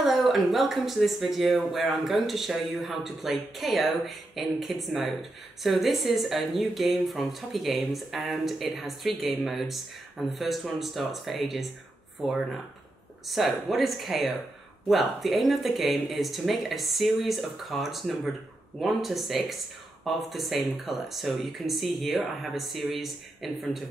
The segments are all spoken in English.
Hello and welcome to this video where I'm going to show you how to play KO in kids mode. So this is a new game from Topi Games and it has three game modes and the first one starts for ages 4 and up. So what is KO? Well, the aim of the game is to make a series of cards numbered 1 to 6 of the same colour. So you can see here I have a series in front of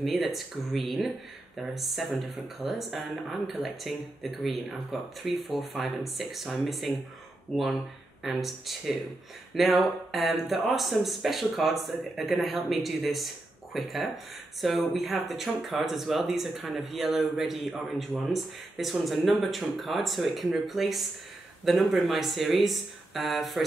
me that's green. There are seven different colours and I'm collecting the green. I've got three, four, five and six, so I'm missing one and two. Now, um, there are some special cards that are going to help me do this quicker. So we have the trump cards as well. These are kind of yellow, ready, orange ones. This one's a number trump card, so it can replace the number in my series uh, for a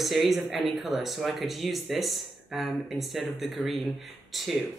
series of any colour. So I could use this um, instead of the green too.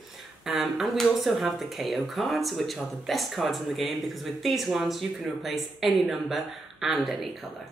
Um, and we also have the KO cards, which are the best cards in the game because with these ones you can replace any number and any colour.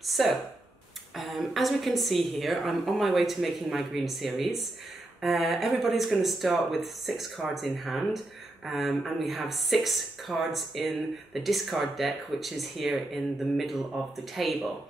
So, um, as we can see here, I'm on my way to making my green series. Uh, everybody's going to start with six cards in hand. Um, and we have six cards in the discard deck, which is here in the middle of the table.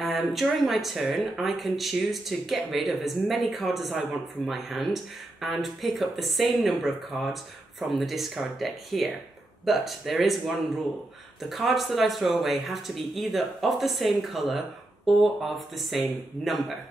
Um, during my turn, I can choose to get rid of as many cards as I want from my hand and pick up the same number of cards from the discard deck here. But there is one rule. The cards that I throw away have to be either of the same colour or of the same number.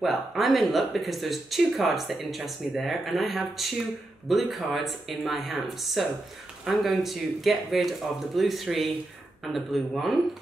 Well, I'm in luck because there's two cards that interest me there and I have two blue cards in my hand. So I'm going to get rid of the blue three and the blue one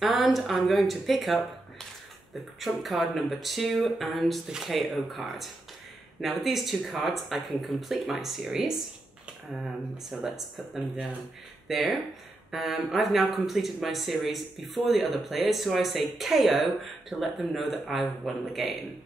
and I'm going to pick up the trump card number two and the KO card. Now with these two cards, I can complete my series. Um, so let's put them down there. Um, I've now completed my series before the other players, so I say KO to let them know that I've won the game.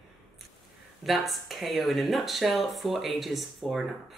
That's KO in a nutshell for ages four and up.